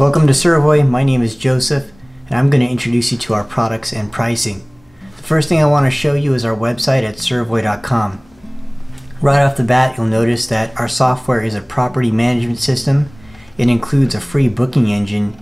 Welcome to Sirvoy. My name is Joseph, and I'm going to introduce you to our products and pricing. The first thing I want to show you is our website at sirvoy.com. Right off the bat, you'll notice that our software is a property management system. It includes a free booking engine,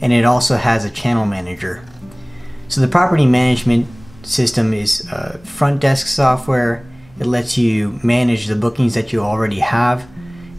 and it also has a channel manager. So the property management system is uh, front desk software. It lets you manage the bookings that you already have.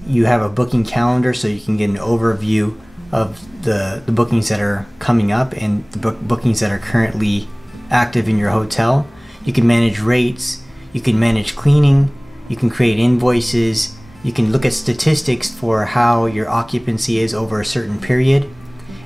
You have a booking calendar so you can get an overview of the, the bookings that are coming up and the book, bookings that are currently active in your hotel. You can manage rates, you can manage cleaning, you can create invoices, you can look at statistics for how your occupancy is over a certain period.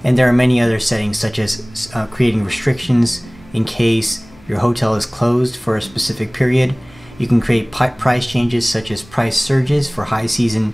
And there are many other settings such as uh, creating restrictions in case your hotel is closed for a specific period. You can create price changes such as price surges for high season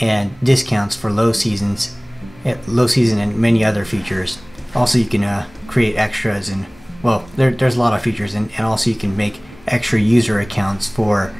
and discounts for low seasons, low season and many other features. Also, you can uh, create extras and well, there, there's a lot of features and, and also you can make extra user accounts for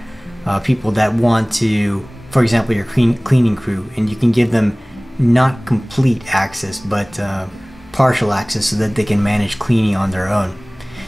uh, people that want to, for example, your clean, cleaning crew, and you can give them not complete access, but uh, partial access so that they can manage cleaning on their own.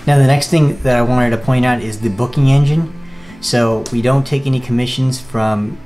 Now, the next thing that I wanted to point out is the booking engine. So we don't take any commissions from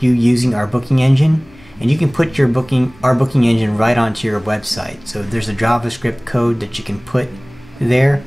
you using our booking engine, and you can put your booking our booking engine right onto your website. So there's a JavaScript code that you can put there,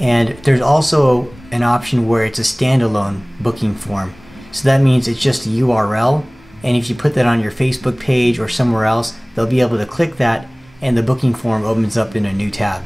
and there's also an option where it's a standalone booking form. So that means it's just a URL and if you put that on your Facebook page or somewhere else, they'll be able to click that and the booking form opens up in a new tab.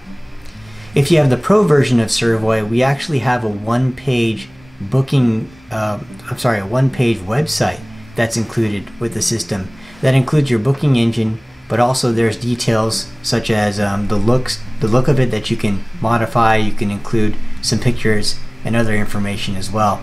If you have the pro version of Sirvoy, we actually have a one page booking, uh, I'm sorry, a one page website that's included with the system. That includes your booking engine, but also there's details such as um, the looks, the look of it that you can modify. You can include some pictures and other information as well.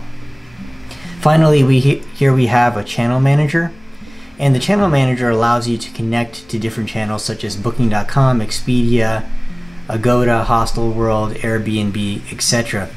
Finally, we here we have a channel manager. And the channel manager allows you to connect to different channels such as Booking.com, Expedia, Agoda, Hostelworld, Airbnb, etc.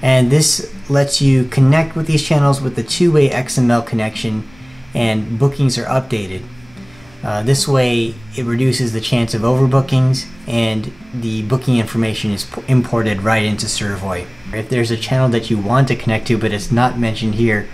And this lets you connect with these channels with a two-way XML connection and bookings are updated. Uh, this way, it reduces the chance of overbookings and the booking information is imported right into Sirvoy. If there's a channel that you want to connect to but it's not mentioned here,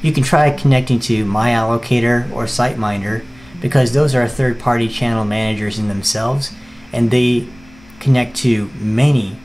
you can try connecting to MyAllocator or SiteMinder because those are third-party channel managers in themselves and they connect to many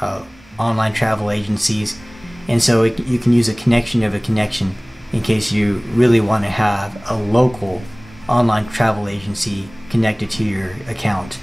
uh, online travel agencies and so it, you can use a connection of a connection in case you really want to have a local online travel agency connected to your account.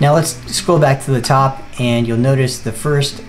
Now let's scroll back to the top and you'll notice the first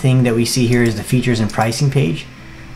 thing that we see here is the features and pricing page.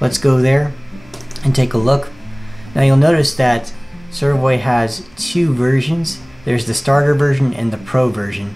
Let's go there and take a look. Now you'll notice that Sirvoy has two versions. There's the starter version and the pro version.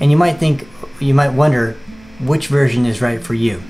And you might think, you might wonder which version is right for you.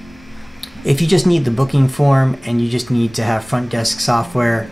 If you just need the booking form and you just need to have front desk software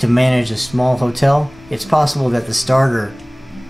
to manage a small hotel, it's possible that the starter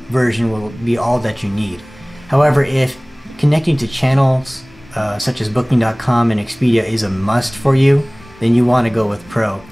version will be all that you need. However, if connecting to channels uh, such as Booking.com and Expedia is a must for you, then you want to go with Pro.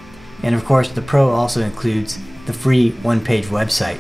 And of course, the Pro also includes the free one page website.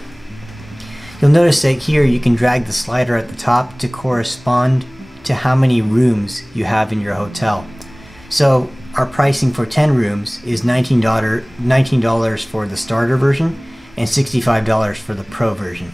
You'll notice that here you can drag the slider at the top to correspond to how many rooms you have in your hotel. So our pricing for 10 rooms is $19, $19 for the starter version and $65 for the pro version.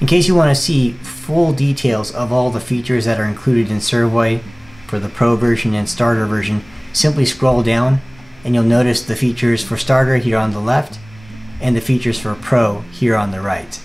In case you want to see full details of all the features that are included in Sirvoy for the pro version and starter version, simply scroll down and you'll notice the features for starter here on the left and the features for pro here on the right.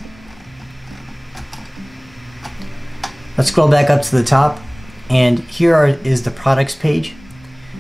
Let's scroll back up to the top and here are, is the products page.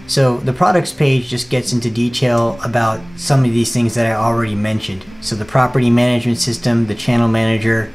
So the products page just gets into detail about some of these things that I already mentioned. So the property management system, the channel manager,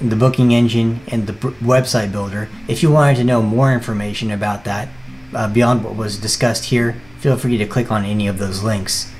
the booking engine, and the website builder. If you wanted to know more information about that uh, beyond what was discussed here, feel free to click on any of those links.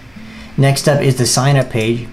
Next up is the sign up page.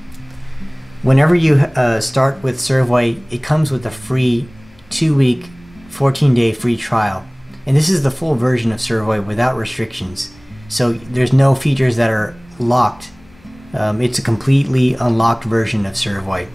Whenever you uh, start with Sirvoy, it comes with a free two week, 14 day free trial. And this is the full version of Sirvoy without restrictions. So there's no features that are locked. Um, it's a completely unlocked version of Sirvoy.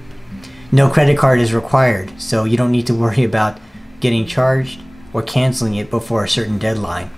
No credit card is required, so you don't need to worry about getting charged or canceling it before a certain deadline.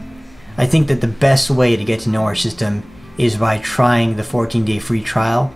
I think that the best way to get to know our system is by trying the 14 day free trial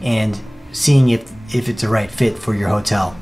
and seeing if, if it's a right fit for your hotel.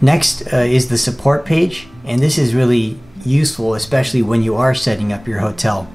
Next uh, is the support page, and this is really useful, especially when you are setting up your hotel.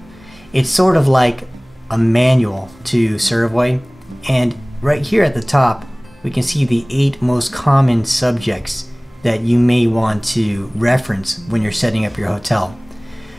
It's sort of like a manual to Sirvoy, and right here at the top, we can see the eight most common subjects that you may want to reference when you're setting up your hotel.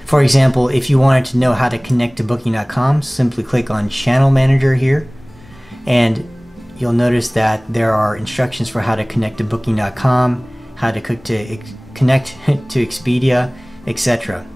For example, if you wanted to know how to connect to booking.com, simply click on channel manager here and you'll notice that there are instructions for how to connect to booking.com, how to to connect to Expedia, etc.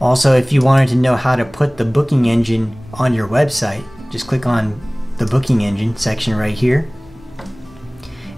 Also, if you wanted to know how to put the booking engine on your website, just click on the booking engine section right here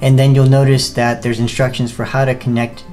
and then you'll notice that there's instructions for how to connect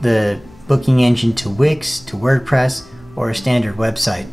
the booking engine to Wix, to WordPress, or a standard website.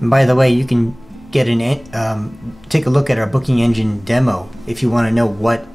And by the way, you can get an um, take a look at our booking engine demo if you want to know what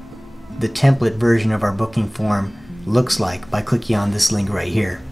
the template version of our booking form looks like by clicking on this link right here.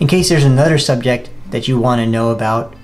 In case there's another subject that you want to know about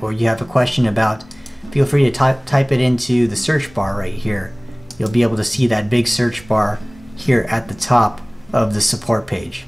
or you have a question about, feel free to type, type it into the search bar right here you'll be able to see that big search bar here at the top of the support page.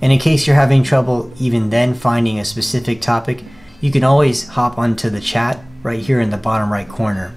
And in case you're having trouble even then finding a specific topic, you can always hop onto the chat right here in the bottom right corner.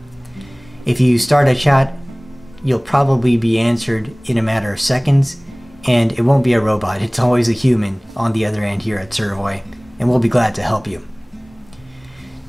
If you start a chat, you'll probably be answered in a matter of seconds, and it won't be a robot. It's always a human on the other end here at Sirvoy, and we'll be glad to help you.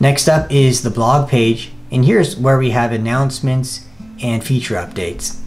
Next up is the blog page, and here's where we have announcements and feature updates.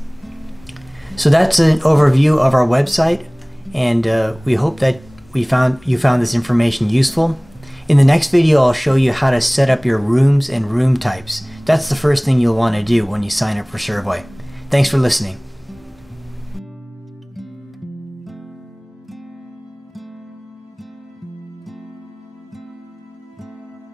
So that's an overview of our website, and uh, we hope that we found you found this information useful. In the next video, I'll show you how to set up your rooms and room types. That's the first thing you'll want to do when you sign up for Sirvoy. Thanks for listening.